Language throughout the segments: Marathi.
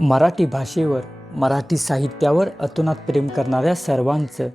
मराठी भाषेवर मराठी साहित्यावर अतोनात प्रेम करणाऱ्या सर्वांचं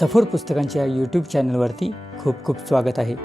सफर पुस्तकांच्या यूट्यूब चॅनलवरती खूप खूप स्वागत आहे.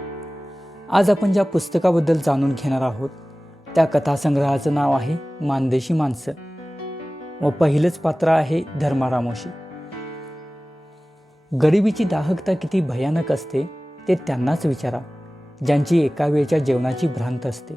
आज आपण ज्या पुस्तकाबद्दल जाणून घेणार आहोत त्या कथासंग्रहाचं नाव आहे मानदेशी माणसं. व पहिलंच पात्र आहे धर्मारामोशी गरिबीची दाहकता किती भयानक असते ते त्यांनाच विचारा. ज्यांची एका वेळच्या जेवणाची भ्रांत असते.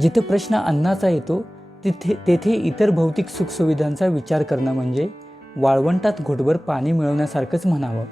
जिथं प्रश्न अन्नाचा येतो तिथे तेथे इतर भौतिक सुखसुविधांचा विचार करणं म्हणजे वाळवंटात घोटभर पाणी मिळवण्यासारखंच म्हणावं.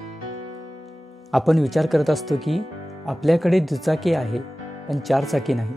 आपण विचार करत असतो की आपल्याकडे दुचाकी आहे पण चारचाकी नाही.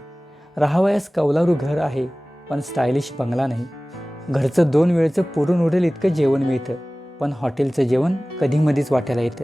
राहावयास कौलारू घर आहे पण स्टायलिश बंगला नाही. घरचं दोन वेळचं पुरून उडेल इतकं जेवण मिळतं पण हॉटेलचं जेवण कधीमधीच वाटायला येतं.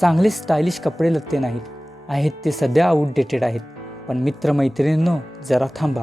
चांगले स्टायलिश कपडे लत्ते नाहीत. आहेत ते सध्या आउटडेटेड आहेत पण मित्रमैत्रिणींनो जरा थांबा.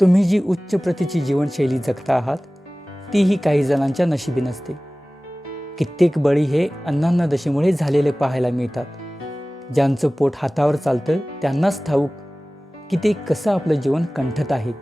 तुम्ही जी उच्च प्रतीची जीवनशैली जगता आहात तीही काही जणांच्या नशिबी नसते. कित्येक बळी हे अन्नान्नदशेमुळे झालेले पाहायला मिळतात. ज्यांचं पोट हातावर चालतं त्यांनाच ठाऊक की ते कसं आपलं जीवन कंठत आहेत.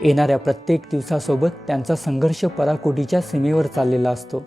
येणाऱ्या प्रत्येक दिवसासोबत त्यांचा संघर्ष पराकोटीच्या सीमेवर चाललेला असतो.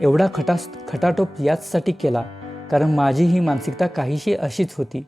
एवढा खटास खटाटोप याचसाठी केला कारण माझी ही मानसिकता काहीशी अशीच होती.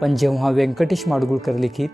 पण जेव्हा व्यंकटेश माडगुळकर लिखित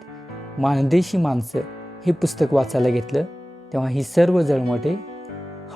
मानदेशी माणसं हे पुस्तक वाचायला घेतलं तेव्हा ही सर्व जळमटे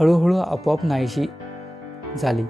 हळूहळू आपोआप नाहीशी झाली.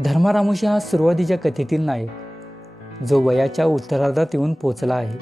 धर्मारामोशी हा सुरुवातीच्या कथेतील नायक जो वयाच्या उत्तरार्धात येऊन पोचला आहे.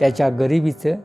त्याच्या गरिबीचं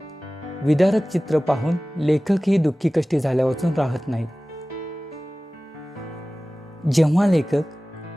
विदारक चित्र पाहून लेखकही दुःखी कष्टी झाल्यावाचून राहत नाहीत. जेव्हा लेखक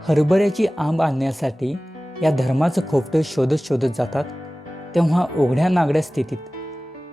हरभऱ्याची आंब आणण्यासाठी या धर्माचं खोपटं शोधत शोधत जातात तेव्हा उघड्या नागड्या स्थितीत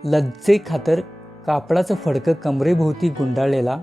लज्जे खातर कापडाचं फडकं कमरेभोवती गुंडाळलेला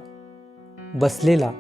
बसलेला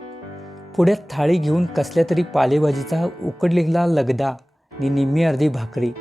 पुढ्यात थाळी घेऊन कसल्या तरी पालेभाजीचा उकडलेला लगदा नि निम्मी अर्धी भाकरी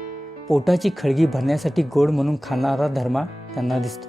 पोटाची खळगी भरण्यासाठी गोड म्हणून खाणारा धर्मा त्यांना दिसतो.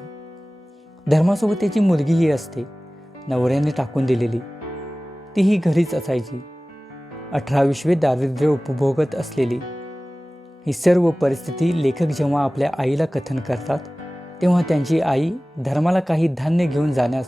धर्मासोबत त्याची मुलगीही असते नवऱ्याने टाकून दिलेली. तीही घरीच असायची. अठरा विश्वे दारिद्र्य उपभोगत असलेली. ही सर्व परिस्थिती लेखक जेव्हा आपल्या आईला कथन करतात तेव्हा त्यांची आई धर्माला काही धान्य घेऊन जाण्यास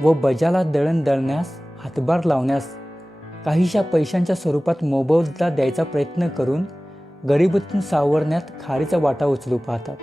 व बजाला दळण दळण्यास हातभार लावण्यास काहीशा पैशांच्या स्वरूपात मोबदला द्यायचा प्रयत्न करून गरिबीतून सावरण्यात खारीचा वाटा उचलू पाहतात.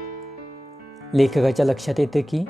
लेखकाच्या लक्षात येते की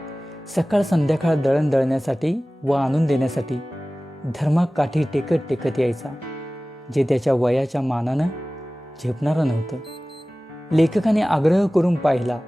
सकाळ संध्याकाळ दळण दळण्यासाठी व आणून देण्यासाठी धर्मा काठी टेकत टेकत यायचा जे त्याच्या वयाच्या मानानं झेपणारं नव्हतं. लेखकाने आग्रह करून पाहिला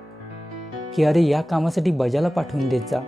की अरे या कामासाठी बजाला पाठवून देत जा.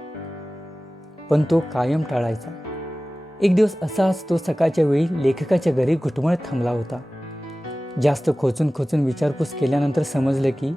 पण तो कायम टाळायचा. एक दिवस असाच तो सकाळच्या वेळी लेखकाच्या घरी घुटमळत थांबला होता. जास्त खोचून खोचून विचारपूस केल्यानंतर समजलं की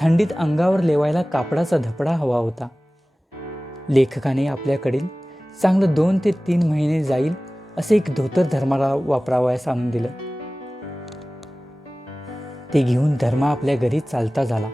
थंडीत अंगावर लेवायला कापडाचा धपडा हवा होता. लेखकाने आपल्याकडील चांगलं दोन ते तीन महिने जाईल असे एक धोतर धर्माला वापरावयास आणून दिलं. ते घेऊन धर्मा आपल्या घरी चालता झाला.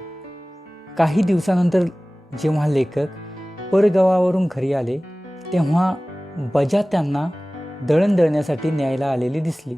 काही दिवसानंतर जेव्हा लेखक परगावावरून घरी आले तेव्हा बजा त्यांना दळण दळण्यासाठी न्यायला आलेली दिसली.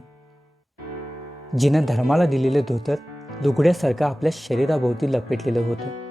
जिनं धर्माला दिलेलं धोतर लुगड्यासारखं आपल्या शरीराभोवती लपेटलेलं होतं.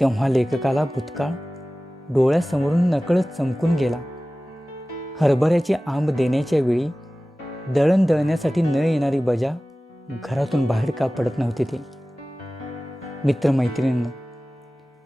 तेव्हा लेखकाला भूतकाळ डोळ्यासमोरून नकळत चमकून गेला. हरभऱ्याची आंब देण्याच्या वेळी दळण दळण्यासाठी न येणारी बजा घरातून बाहेर का पडत नव्हते ते? मित्रमैत्रिणींना.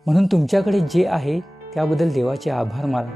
म्हणून तुमच्याकडे जे आहे त्याबद्दल देवाचे आभार माना.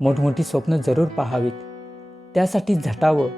मोठमोठी स्वप्न जरूर पाहावीत. त्यासाठी झटावं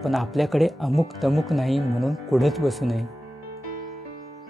पण आपल्याकडे अमुक तमुक नाही म्हणून कुढत बसू नये.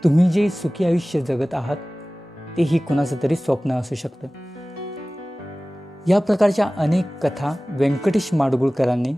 तुम्ही जे सुखी आयुष्य जगत आहात तेही कुणाचं तरी स्वप्न असू शकतं. या प्रकारच्या अनेक कथा व्यंकटेश माडगुळकरांनी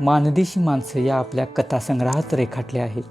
मानदेशी माणसं या आपल्या कथासंग्रहात रेखाटल्या आहेत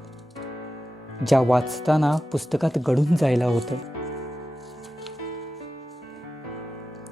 ज्या वाचताना पुस्तकात घडून जायला होतं.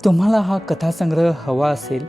तुम्हाला हा कथासंग्रह हवा असेल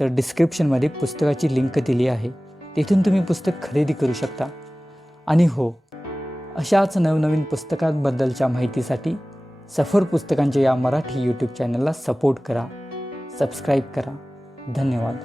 तर डिस्क्रिप्शनमध्ये पुस्तकाची लिंक दिली आहे. तेथून तुम्ही पुस्तक खरेदी करू शकता. आणि हो अशाच नवनवीन पुस्तकांबद्दलच्या माहितीसाठी सफर पुस्तकांच्या या मराठी यूट्यूब चॅनलला सपोर्ट करा सबस्क्राईब करा. धन्यवाद.